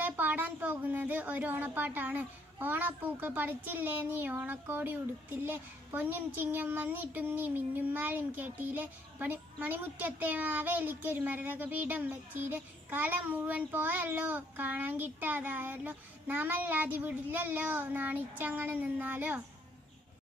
ഇവിടെ പാടാൻ പോകുന്നത് ഒരു ഓണപ്പാട്ടാണ്. ഓണപ്പൂക്കൾ പറിച്ചില്ലേ നീ ഓണക്കോടി ഉടുത്തില്ലേ? പൊന്നും ചിങ്ങം വന്നിട്ടും നീ മിന്നും മാലും കേട്ടില്ലേ? പണി മണിമുറ്റത്തെ മാവേലിക്കൊരു മരതക പീഠം വെച്ചില്ലേ? കാലം മുഴുവൻ പോയല്ലോ കാണാൻ കിട്ടാതായല്ലോ. നാമല്ലാതി വിടില്ലല്ലോ നാണിച്ചങ്ങനെ നിന്നാലോ?